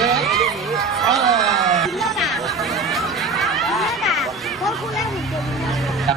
เยอะเออ เลือกอะเลือกอะเพราะคุณเล่นหุ่นยนต์ ครับ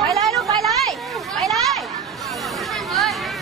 ไปเลยลูกไปเลย ไปเลย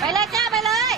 ไปเลยจ้าไปเลย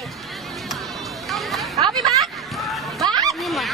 เอาพี่บัสบัสนี่มา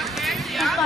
ไป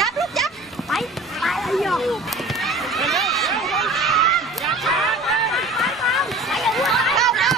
จับลูกจับ ไป ไปไอ้หยอกเข้าเข้า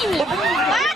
ไม่มีบัส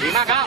ดีมากครับ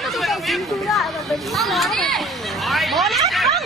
โบนัสลง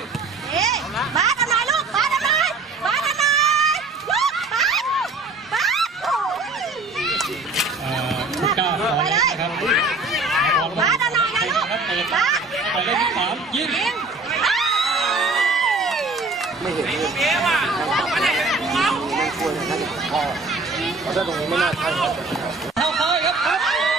เอ๊ะบาสเอาหน่อยลูกบาสเอาหน่อยบาสเอาหน่อยลูกบาสบาสโอ้ยเอ่อคุณก้าวต่อเลยนะครับบาสเอาหน่อยนะลูกครับเปิดบาสไปเลขที่สามยิง อ้าว ไม่เห็นเลยไม่ควรนะน่าจะพ่อเพราะ ถ้าตรงนี้ไม่น่าใช่ครับเท้าซ้ายครับครับ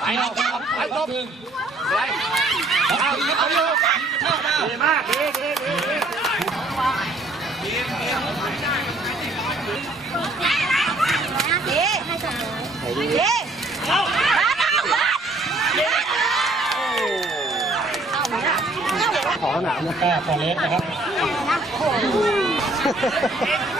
ไปแล้วครับไปตบหนึ่งไปเอาอีกเอาอีกเข้ามาดีมากดีดีดีเอ๊ะเอ๊ะเอาบาสเอาบาสเอาไหมล่ะ เอาเหรอขอหนามนะก้าฟอเรสนะครับ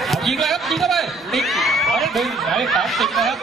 เอายิงเลยครับยิงเข้าไปติดวัดดึงหมายเลขสามสิบนะครับ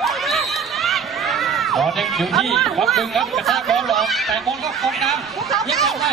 บอลยังอยู่ที่วัดดึงครับกระชากบอลหลอกแต่บอลก็กองกลางยิงเข้าไป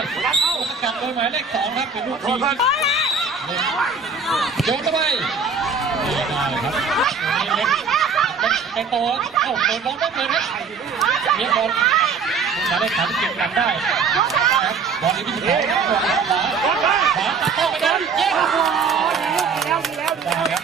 สกัดโดยหมายเลขสองครับเป็นลูกทีมโยนเข้าไปไม่ได้ครับนี่เล็กเล็กโตเอ้าเปิดบอลต้องเปิดครับเลี้ยงบอล หมายเลขสามสิบเก็บกันได้ครับบอลนี้ที่สองขวาขวาขวาเข้าไปนั้นยิงแล้วดีแล้วได้ครับ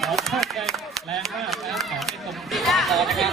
เราเข้าใจแรงมากนะขอให้ตรงที่ต่อนะครับ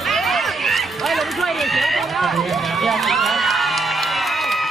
เฮ้ยเราไปช่วยดิเสียไปแล้วดูงานยากจริงครับ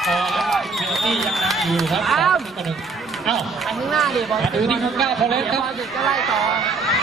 ต่อแล้วเชลซียังนำอยู่ครับสองต่อหนึ่งเอ้าไปข้างหน้าดิบอลมาดูที่คุณก้าวพอเลสครับเด็กก็ไล่ต่อ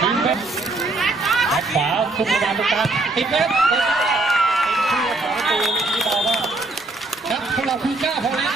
ทิ้งไปแบ็คขวาทุกประมาณตรงกลางติดเล็บเป็นชื่อของประตูที่บอกว่าครับสำหรับคุณก้าวพอเลส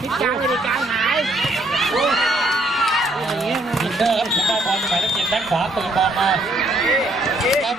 ทิศ กลางเลยกลางหายอินเดอร์ครับผมได้บอลไปแล้วเปลี่ยนแบ็คขวาเปิดบอลมาครับ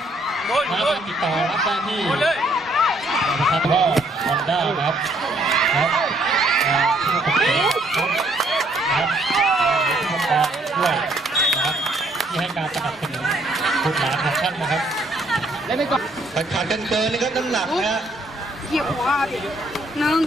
มาติดต่อรับได้ที่นะครับก็ฮอนด้าครับครับผู้ปกครองครับผู้ปกครองด้วยนะครับที่ให้การสนับสนุนบุตรหลานของท่านนะครับเล่นไปก่อนขาดกันเกินนะครับน้ำหนักนะฮะเหยียบหัวดิหนึ่ง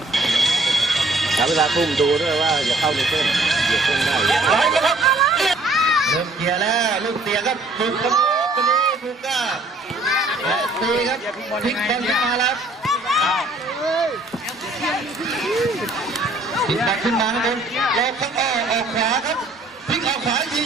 หาเวลาทุ่มดูด้วยว่าอย่าเข้าในเส้นเหยียบเส้นได้เริ่มเกียร์แล้วลูกเสียครับลูกกระโดดคนนี้ลูกก้าและตีครับพลิกบอลขึ้นมาแล้วพลิกบอลขึ้นมาครับผมเราข้างออกออกขวาครับพลิกออกขวาอี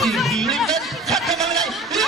ทีทีนึงครับชัดเข้ามาเลยยิ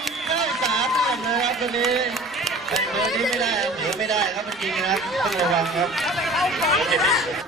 งเข้าสามเหลี่ยมเลยครับตัวนี้ไอ้ เบอร์นี้ไม่ได้เหนือไม่ได้ครับเมื่อกี้นะครับต้องระวังครับ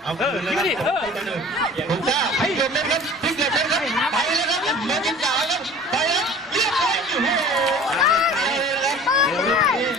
เอาคืนเลยครับผมจ้าพลิกเกิดเล่นครับพลิกเกิดเล่นครับไปแล้วครับมาจินจ่าครับไปแล้วเรียบร้อยโอ้โหไปเลยครับ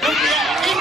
ลูกเดียวยิง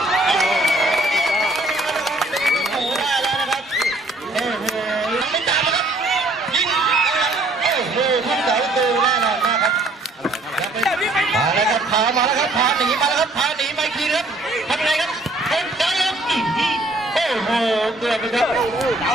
โอ้โหได้แล้วนะครับโอ้โหไม่ตามนะครับยิงโอ้โหพุ่งเสาประตูแน่นอนมากครับมาแล้วครับพามาแล้วครับพาหนีมาแล้วครับพาหนีมาอีกทีครับทำไงครับเป็นไปครับโอ้โห เกือบไปครั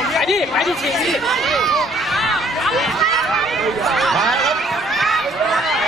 บไปดิไปดิฉีกดิมาครับ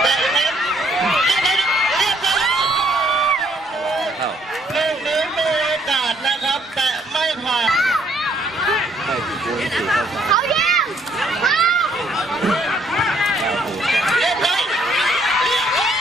แต่ยังไงครับเรียบร้อยลูกนี้มีโอกาสนะครับ แต่ไม่ผ่าน ไม่ถูกตัวที่ถูกเข้าไป เขาแย่งเอา เรียบร้อยเรียบร้อย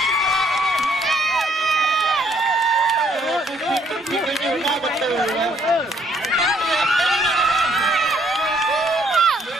ยิงไปอยู่หน้าประตูแล้ว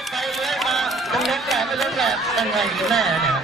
ไปเลยมาต้องเล่นแหลม ไม่เล่นแหลมยังไงกันแน่เนี่ย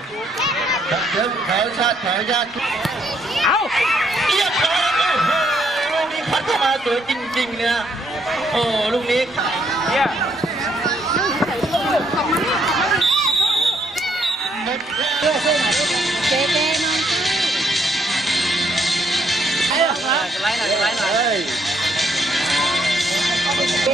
เดี๋ยวขอชาติขอญาติเอาเรียบร้อยโอ้โหลูกนี้พัดเข้ามาสวยจริงๆเนี่ยโอ้ลูกนี้เนี่ย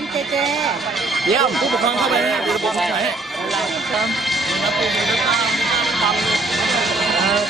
ไล่หน่อยไล่หน่อยเฮ้ยเจเยี่ยมผู้ปกครองเข้าไปนะดูบอลไหน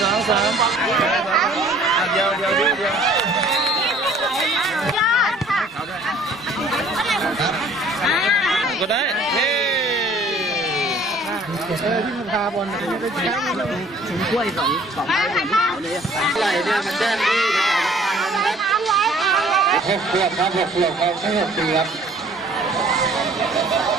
สองสามเดี๋ยวเดี๋ยวเดี๋ยวเดี๋ยวยอดค่ะก็ได้เฮ้มาหันมาไหลเนี่ยมันแจ้งที่นะครับค้างไว้ค้างไว้หกขวบครับหกขวบครับไม่หกปีครับ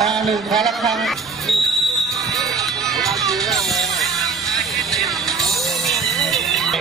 ครับอ่าหนึ่งคอละครั้ง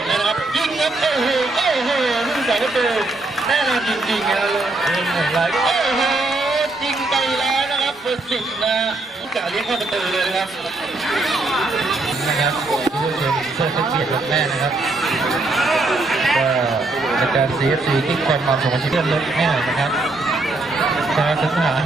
นะครับยิงครับโอ้โหโอ้โหลูกสองประตูแน่นอนจริงๆนะเลยหลายโอ้โหยิงไปแล้วนะครับเบอร์สิบนะกะเลี้ยงเข้าประตูเลยนะครับนะครับผู้ชมเพื่อเกียรติกับแม่นะครับก็ในกการ CFC ที่ความความสมชิดเลื่อนลดให้หน่อยนะครับทางสังหาร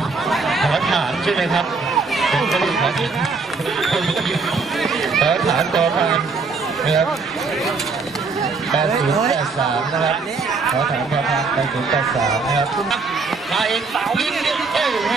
อฐานใช่ไหมครับเป็นกระดูกของหอฐานต่อพานนะครับ8083นะครับขอฐานต่อพาน8083นะครับมาเองยิงเนี่ยโอ้โห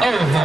โอ้โห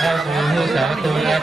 เข้าสู่ผู้สามตัวครับ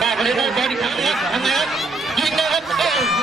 บ้าไปเลยได้บอลอีกครั้งนะครับทำไงครับยิงนะครับโอ้โห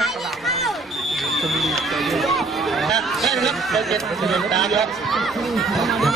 นะได้ครับเบอร์เจ็ดเดิน ตามครับ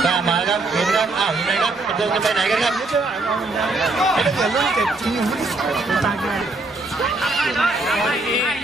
ตามมาครับเห็นครับอ้าวยังไงครับประตูจะไปไหนกันครับถ้าเกิดเรื่องเจ็บจริงตายไป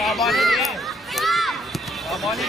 ต่อบอลดีต่อบอลดี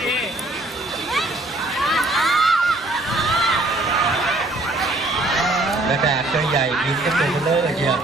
กระดาษตัวใหญ่ยิงกระตุกเลอเชียว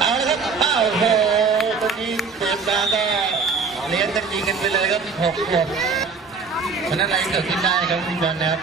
เอาละครับอ้าวโหตอนนี้เปลี่ยนตาก็เลี้ยงกันยิงกันไปเลยครับหกหก ขวบมันอะไรเกิดขึ้นได้ครับคุณบอลนะครับ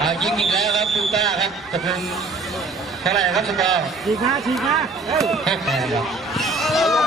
เอายิงอีกแล้วครับดูต้าครับตะพงเท่าไหร่ครับสกอร์ฉีกมาฉีกมาเอ้าแค่แพ้ครับ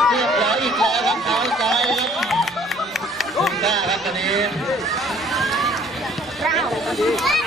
เรียบร้อยอีกแล้วครับเท้าซ้ายครับดูต้าครับตอนนี้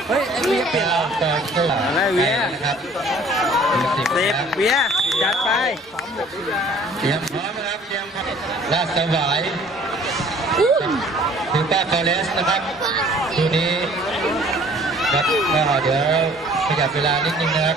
เฮ้ยไอ้เวียเปลี่ยนเก้าต่อศูนย์ได้เวียนะครับมีสิบเซฟครับเวียจัดไปเตรียมพร้อมนะครับเตรียมพร้อมลาดสวาย คือป้าคอเลสนะครับตัวนี้ครับก็เดี๋ยวขยับเวลานิดนึงนะครับ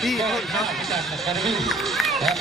ที่ข้าวพิจารณาคาร์บี้ครับ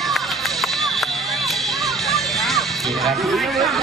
นี่นะครับ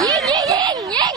ยิงยิงยิงยิง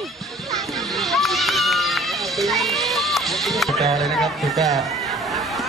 จอเลยนะครับคือป้า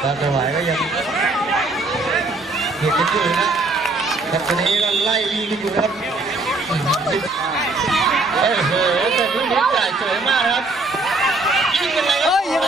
ลาดสวายก็ยังเหยียดกันอยู่นะครับตอนนี้ก็ไล่วิ่งกันอยู่นะครับ โอ้โหแต่ลูกนี้จ่ายสวยมากครับยิงกันเลยครับเฮ้ยยังไง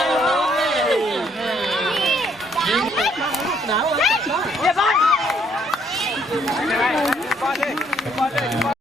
ยิงหนาวอะ